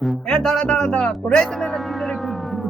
এ দাঁড়া দাঁড়া দাঁড়া তোরাই তো মেলা দিন ধরে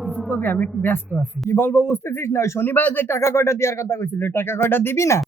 কিছু কবি আমি একটু ব্যস্ত আছি। কি বলব বুঝতেছিস না? শনিবার যে টাকা কয়টা দেওয়ার কথা কইছিল টাকা কয়টা দিবি না?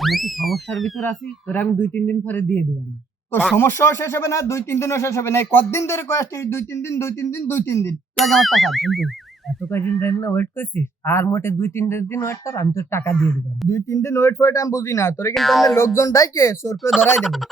আমি একটু সমস্যার ভিতর আছি? তোরা আমি দুই তিন দিন পরে দিয়ে দিলাম। তোর সমস্যাও শেষ হবে না দুই তিন দিনও শেষ হবে না। কতদিন ধরে কয়ে আসছিস? দুই তিন দিন দুই তিন দিন দুই তিন দিন। আমার টাকা বন্ধু এত কয়দিন ধরে না ওয়েট করছিস? আর মোটে দুই তিন দিন ওয়েট কর আমি তোর টাকা দিয়ে দিলাম। দুই তিন দিন ওয়েট ফোয়েট আমি বুঝি না। তোরে কিন্তু লোকজন ডাইকে চোর করে ধরাই দেবো।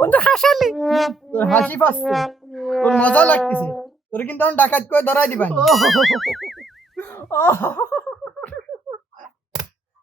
বন্ধু হাসালি। তোর হাসি পাচ্ছে। তোর মজা লাগতেছে। তোর কিন্তু আমি ডাকাত করে ধরাই দিবা।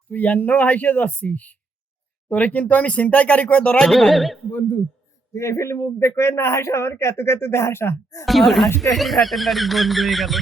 তুই এন্ন হাসে যাচ্ছিস। তোরে কিন্তু আমি ছিনতাইকারী করে ধরাই দিবা। বন্ধু তুই এই মুখ দেখে না হাসা আমার কেত কেত দে হাসা। হাসতে হাসতে ভেটেরিনারি বন্ধু হয়ে গেল।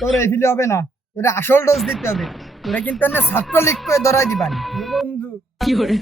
তোর এফিলে হবে না তোরে আসল ডোজ দিতে হবে। তোরা কিন্তু এনে ছাত্র লিখ করে ধরাই দিবানি। বন্ধু? কি করে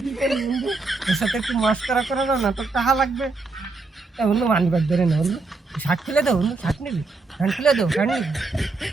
তোর সাথে একটু মস্করা করে না না তোর টাকা লাগবে? তা বন্ধু মানবার ধরে না শার্ট খুলে দেবো বন্ধু শার্ট নিবি? প্যান্ট খুলে দেবো প্যান্ট নিবি?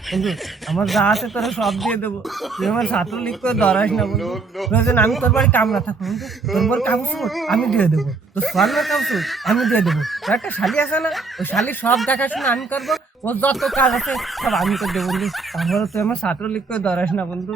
বন্ধু আমার যা আছে তোরা সব দিয়ে দেবো। তুই আমার ছাত্র লিখ করে ধরাস না বন্ধু। প্রয়োজন আমি তোর বাড়ি কামলা থাকব বন্ধু। তোর কামছু আমি দিয়ে দেবো। তোর স্বর্ণের কামছু আমি দিয়ে দেবো। একটা শালি আছে না? ওই শালি সব দেখাশোনা আমি করব। ওর যত কাজ আছে সব আমি করে দেবো বন্ধু তারপরে তুই আমার ছাত্র লিখ করে ধরাস না বন্ধু।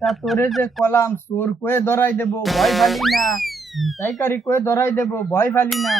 তা। তোরে যে কলাম চোর করে ধরাই দেবো ভয় ফালি না। ছিনতাইকারী করে ধরাই দেবো ভয় ফালি না।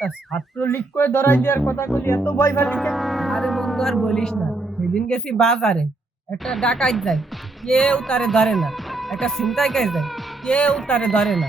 তা ছাত্র লিখ করে ধরাই দেওয়ার কথা বলি এত ভয় ফালি কেন? আরে বন্ধু আর বলিস না। সেদিন গেছি বাজারে। একটা ডাকাত যায় কেউ তারে ধরে না। একটা ছিনতাই গাছ যায় কেউ তারে ধরে না।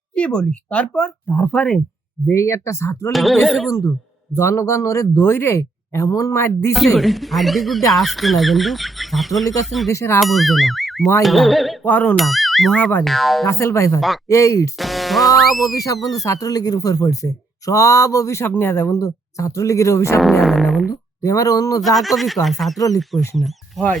কি বলিস? তারপর? তারপরে যেই একটা ছাত্রলীগ গেছে বন্ধু জনগণ ওরে দইরে এমন মার দিছে হাড্ডি গুড্ডি আসতো না বন্ধু ছাত্রলীগ আছেন দেশের আবর্জনা ময়লা করোনা মহামারী রাসেল ভাইফার এইডস সব অভিশাপ বন্ধু ছাত্রলীগের উপর পড়ছে। সব অভিশাপ নেওয়া যায় বন্ধু। ছাত্রলীগের অভিশাপ নেওয়া যায় না বন্ধু। তুই আমার অন্য যা কবি কর ছাত্রলীগ করিস না। হয়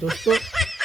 দোস্ত।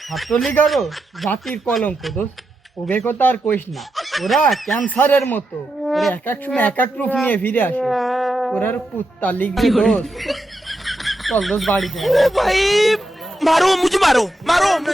ছাত্রলীগ আরও জাতির কলঙ্ক দোস্ত। ওকে কথা আর কইস না। ওরা ক্যান্সারের মতো। এক এক সময় এক এক রূপ নিয়ে ফিরে আসে। ওরার কুত্তা লিগলি দোস্ত চল দোস্ত বাড়িতে ভাই মারো মুঝে মারো মারো মুঝে